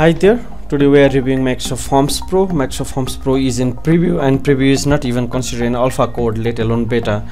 Hi there, today we are reviewing Microsoft Forms Pro. Microsoft Forms Pro is in preview and preview is not even considered an alpha code let alone beta.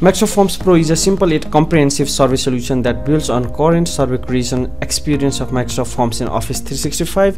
Microsoft Forms Pro is a simple yet comprehensive survey solution that builds on current survey creation experience of Microsoft Forms in Office 365.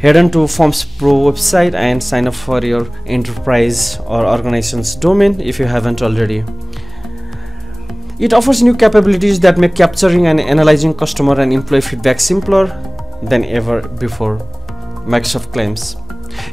Head on to Forms Pro website and sign up for your enterprise or organization's domain if you haven't already. It offers new capabilities that make capturing and analyzing customer and employee feedback simpler than ever before, Microsoft claims.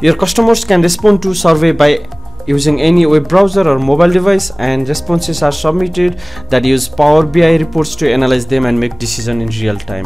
Your customers can respond to survey by using any web browser or mobile device and responses are submitted that use Power BI reports to analyze them and make decision in real time.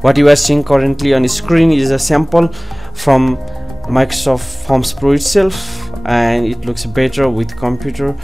What you are seeing currently on screen is a sample from Microsoft Forms Pro itself and it looks better with computer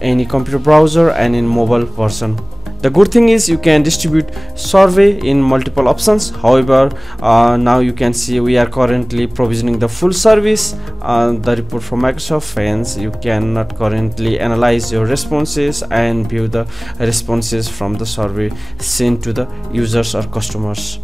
any computer browser and in mobile version the good thing is you can distribute survey in multiple options. However uh, now you can see we are currently provisioning the full service uh, the report from microsoft forms. You cannot currently analyze your responses and view the responses from the survey sent to the users or customers.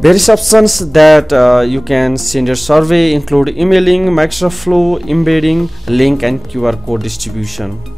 Various options that uh, you can send your survey include emailing microsoft flow embedding link and qr code distribution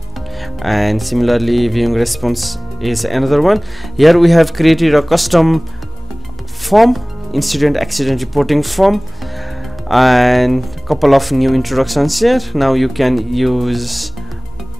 and similarly viewing response is another one. Here we have created a custom form incident accident reporting form and a couple of new introductions here. Now you can use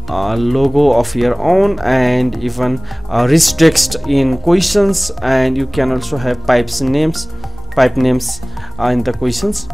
a logo of your own and even uh, rich text in questions and you can also have pipes names pipe names uh, in the questions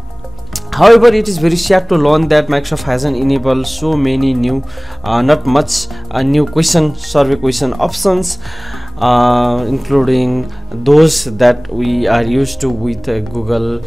however it is very sad to learn that microsoft hasn't enabled so many new uh, not much uh, new question survey question options uh, including those that we are used to with uh, google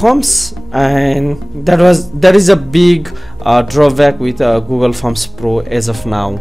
forms. And that was that is a big uh, drawback with uh, google forms pro as of now.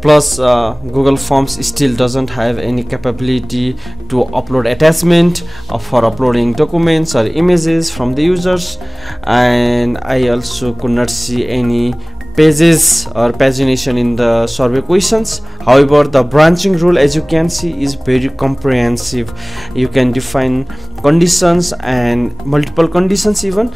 Plus uh, google forms still doesn't have any capability to upload attachment uh, for uploading documents or images from the users. And i also could not see any pages or pagination in the survey questions. However the branching rule as you can see is very comprehensive. You can define conditions and multiple conditions even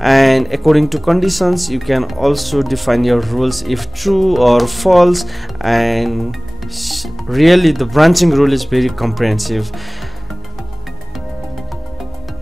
and according to conditions you can also define your rules if true or false. And really the branching rule is very comprehensive.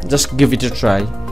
Just give it a try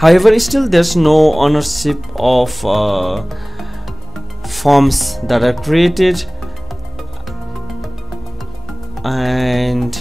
however still there's no ownership of uh, forms that are created. And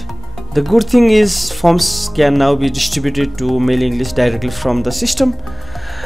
the good thing is forms can now be distributed to mailing list directly from the system.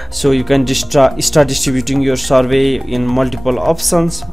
So you can start distributing your survey in multiple options.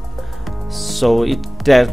So it that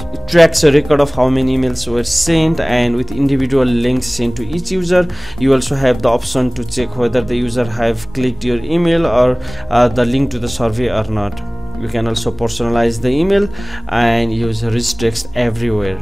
it tracks a record of how many emails were sent and with individual links sent to each user. You also have the option to check whether the user have clicked your email or uh, the link to the survey or not. You can also personalize the email and use rich text everywhere.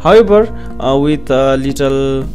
However uh, with a little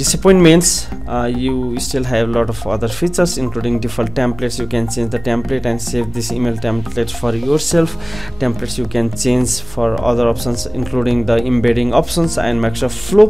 disappointments uh, you still have a lot of other features including default templates. You can change the template and save this email template for yourself. Templates you can change for other options including the embedding options and microsoft flow.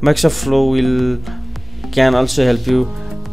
Microsoft flow will can also help you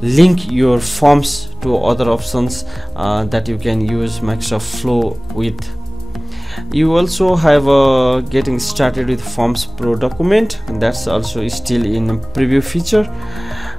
link your forms to other options uh, that you can use microsoft flow with you also have a getting started with forms pro document. That's also still in preview feature.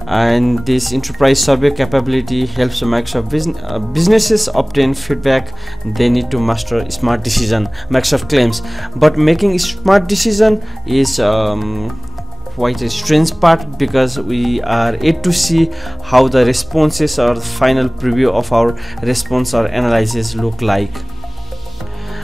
And this enterprise survey capability helps microsoft business, uh, businesses obtain feedback they need to master smart decision microsoft claims. But making smart decision is um, quite a strange part because we are yet to see how the responses or the final preview of our response or analysis look like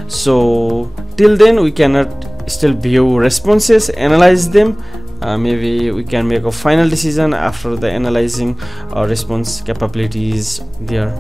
so till then we cannot still view responses analyze them uh, maybe we can make a final decision after the analyzing our response capabilities there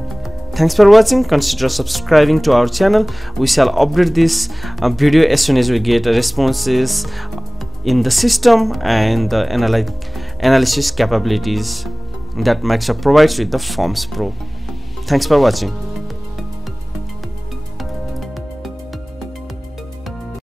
thanks for watching consider subscribing to our channel we shall update this uh, video as soon as we get responses in the system and the analy analysis capabilities that Microsoft provides with the Forms Pro. Thanks for watching.